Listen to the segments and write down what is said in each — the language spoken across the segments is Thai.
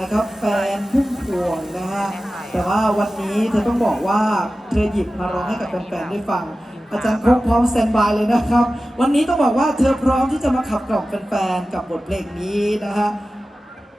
นะครับแฟนพุ่มพวงนะฮะแต่ว่าวันนี้เธอต้องบอกว่าเธอหยิบมาร้องให้กับแฟนๆได้ฟัง อาจารย์ครบพร้อมสแตนบายเลยนะครับ วันนี้ต้องบอกว่าเธอพร้อมที่จะมาขับกล่อมแฟนๆกับบทเพลงนี้นะฮะ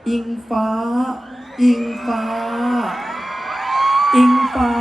อิงฟ้า อิงฟ้า อิงฟ้า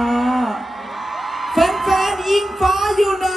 แฟนๆอิงฟ้าอยู่ไหน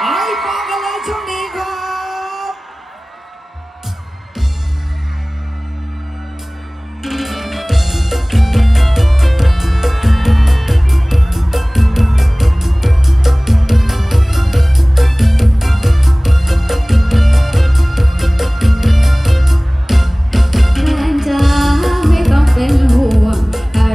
ไปฟังกัน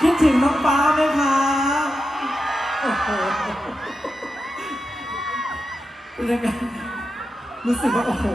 คิดถึงน้องฟ้าไหมครับโอ้โหเป็นยังไงรู้สึกว่าโอ้โห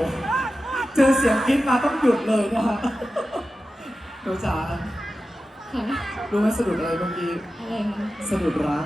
เจอเสียงกรี๊ดมาต้องหยุดเลยนะฮะหนูจ๋าค่ะรู้ไหมสะดุดอะไรเมื่อกี้ อะไรคะสะดุดรัก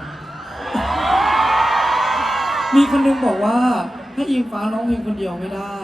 มีคนหนึงบอกว่าให้อิงฟ้าร้องเพลงคนเดียวไม่ได้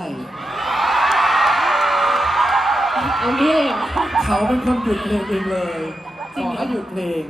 เอางี้เลยเหรอ เขาเป็นคนหยุดเพลงเองเลยจริ ของเหรอให้หยุดเพลง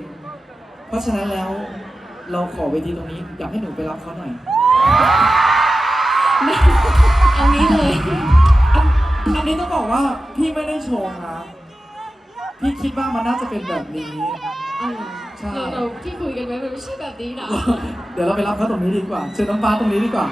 เพราะฉะนั้นแล้วเราขอเวทีตรงนี้อยากให้หนูไปรับเขาหน่อยไม่เอางี้เลย อันนี้ต้องบอกว่าพี่ไม่ได้ชงนะพี่คิดว่ามันน่าจะเป็นแบบนี้ เอาเหรอใช่ เราเราที่คุยกันไว้มันไม่ใช่แบบนี้นะเดี๋ยวเราไปรับเขาตรงนี้ดีกว่า เชิญน้องฟ้าตรงนี้ดีกว่า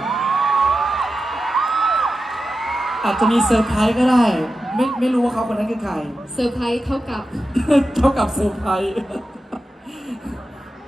อาจจะมีเซอร์ไพรส์ก็ได้ ไม่ไม่รู้ว่าเขาคนนั้นคือใคร เซอร์ไพรส์เท่ากับเท่ากับเซอร์ไพรส์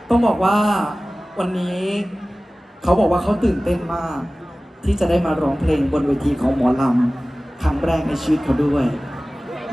ต้องบอกว่าวันนี้เขาบอกว่าเขาตื่นเต้นมาก ที่จะได้มาร้องเพลงบนเวทีของหมอลำครั้งแรกในชีวิตเขาด้วย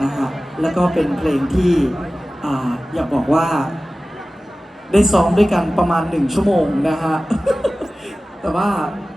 นะฮะแล้วก็เป็นเพลงที่อ่าอยากบอกว่า ได้ซ้อมด้วยกันประมาณหนึ่งชั่วโมงนะฮะแต่ว่า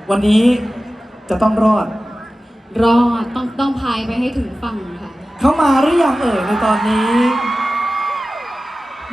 วันนี้จะต้องรอด รอดต้องต้องพายไปให้ถึงฝั่งค่ะ เขามาหรือยังเอ่ยในตอนนี้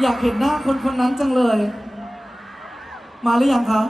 อยากเห็นหน้าคนคนนั้นจังเลย มาหรือยังคะ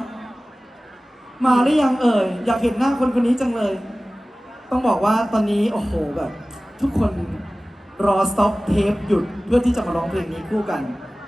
มาหรือยังเอ่ยอยากเห็นหน้าคนคนนี้จังเลย ต้องบอกว่าตอนนี้โอ้โหแบบ ทุกคนรอสต็อปเทปหยุดเพื่อที่จะมาร้องเพลงนี้คู่กัน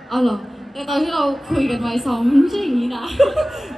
เอาเหรอแต่ตอนที่เราคุยกันไว้ซ้อมมันไม่ใช่อย่างนี้นะ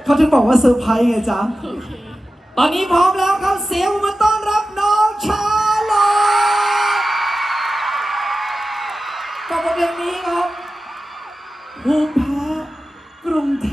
เขาถึงบอกว่าเซอร์ไพรส์ไงจ๊ะโอเคตอนนี้พร้อมแล้วครับเสียงมาต้อน รับน้องชาลอตกับบทเพลงนี้ครับภูพ้กรุงเท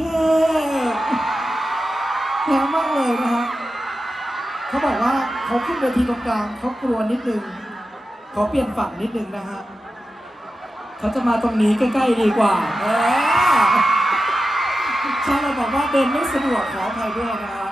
พแพ้มากเลยนะฮะเขาบอกว่าเขาขึ้นเวทีตรงกลางเขากลัวนิดนึงเขอเปลี่ยนฝั่งนิดนึงนะฮะเขาจะมาตรงนี้ใกล้ๆดีกว่าเออชาเราบอกว่าเดินไม่สะดวกขออภัยด้วยนะฮะ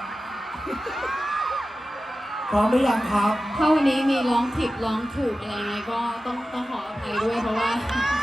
พร้อมหรือยังครับ ถ้าวันนี้มีร้องผิดร้องถูกอะไรไงก็ต้องต้องขออภัยด้วยเพราะว่า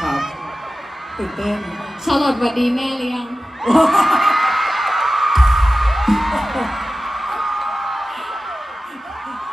ครับตื่นเต้นชาลอตหวัดดีแม่หรือยัง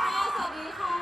แม่สวัสดีค่ะ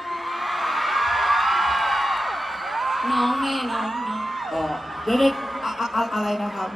น้องแม่น้องน้องอ๋อเดี๋ยวเดี๋ยวอะอะอะอะไรนะครับ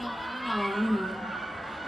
น้องน้อง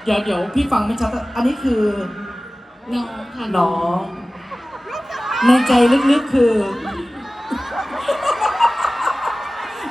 เดี๋ยวเดี๋ยวพี่ฟังไม่ชัดอะอันนี้คือน้องค่ะน้อง ในใจลึกๆคือ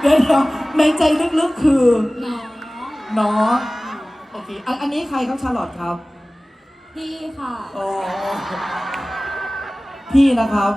เดี๋ยวเดี๋ยวในใจลึกๆคือ น้องน้องโอเคอันอันนี้ใครครับชาลอตครับพี่ค่ะ อ๋อพี่นะครับ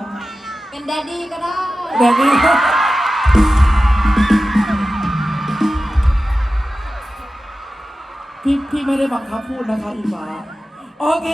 เป็นแดดดี้ก็ได้ แบบนี้พี่พี่ไม่ได้บังคับพูดนะคะอีฟ้าโอเค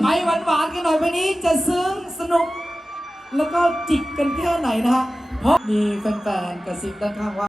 ไปหวานๆกันหน่อยวันนี้จะซึ้งสนุก แล้วก็จิกกันแค่ไหนนะฮะเพราะมีแฟนๆกระซิบด้านข้างว่า